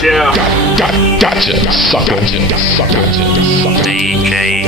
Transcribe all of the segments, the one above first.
Yeah. Got, got, gotcha, sucker, gotcha, sucker, gotcha, sucker. J,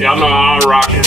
Y'all know I'm rockin',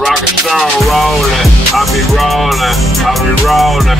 rockin' strong, rollin'. I be rollin', I be rollin'.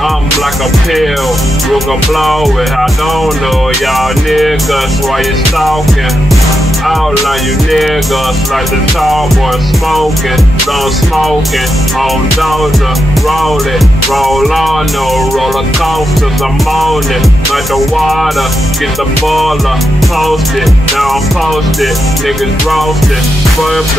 I'm like a pill, you can blow it. I don't know y'all niggas why you stalking. Outline you niggas like the tall boy smoking, don't smoking on dozer, roll it, roll on, no roller coasters, I'm on it, like the water, get the baller, post it, now I'm posted, niggas roasted, swerved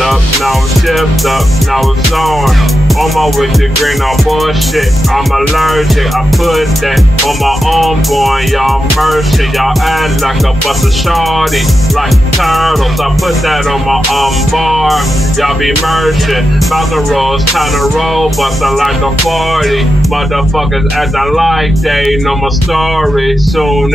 up, now I'm shipped up, now it's on, on my the green on bullshit, I'm allergic, I put that on my own boy, y'all mercy, y'all act like a bust of shorty, like turtles, I put that on my um bar, y'all be merchant, about the rolls, time to roll, bust I like a 40, motherfuckers acting like they know my story, soon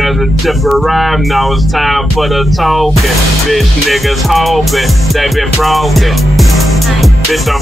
as the tip arrive, now it's time for the token, bitch niggas hoping they been broken. Bitch, I'm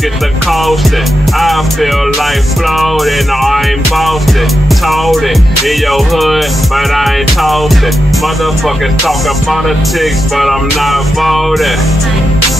get the coasting. I feel like floating, I ain't boasting. Told it in your hood, but I ain't toasted. Motherfuckers talking politics, but I'm not voting.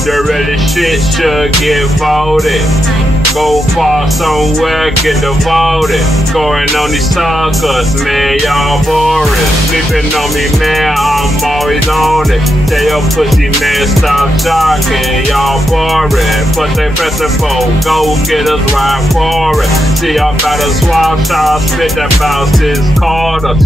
The really shit should get voted. Go far somewhere, get devoted. Scoring on these suckers, man, y'all boring. Sleeping on me, man, I'm always on it. Tell your pussy, man, stop jocking, y'all boring. But they pressing for, go get us right for it. See, I'm about to swap shots, spit that bounce this quarter.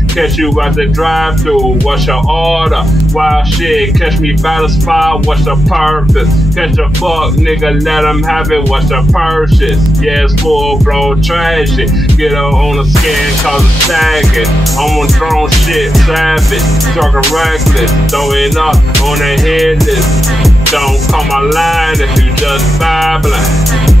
Catch you at the drive thru what's your order? Wild shit, catch me by the spot, what's the purpose? Catch a fuck, nigga, let him have it, what's the purchase? Yeah, it's full blown trash shit. Get her on the skin, cause it's sagging. I'm on drone shit, savage. Talking reckless, throw it up on the head list. Don't call my line if you just babbling.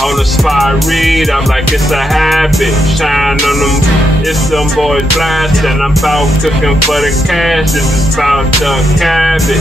On the spot, read, I'm like it's a habit. Shine on them, it's them boys blasting. I'm about cooking for the cash, this is about the cabbage.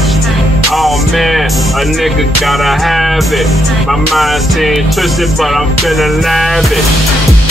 Oh man, a nigga gotta have it. My mind seems twisted, but I'm feeling lavish.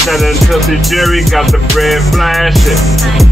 Selling pussy Jerry, got the bread flashing.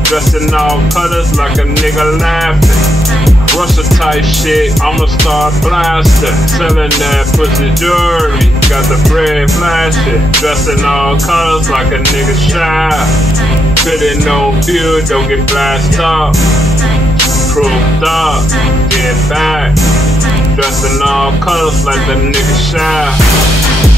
Dressed in all colors like a nigga laughing. Type shit, I'ma start blasting. Selling that pussy jewelry, got the bread flashing. Dressed in all colors like a nigga shy. Fitting no view, don't get blasted up. Proved up, get back. Dressed in all colors like the nigga shy.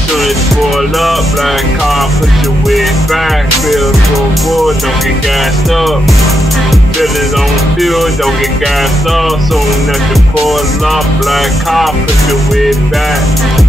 Soon as pull up, black car, put your wig back. Feel full wood, don't get gassed up. Feelings on fuel, don't get gassed up. Soon as you pull up, black car, put your wig back.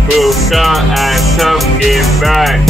Moved up, act tough, get back.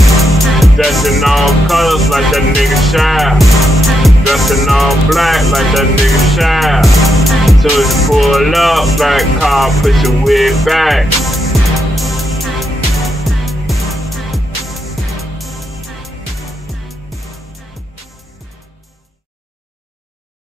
Dressed in all colors like that nigga shy. Dressed in all black like that nigga shy. So you pull up, black car, put your wig back.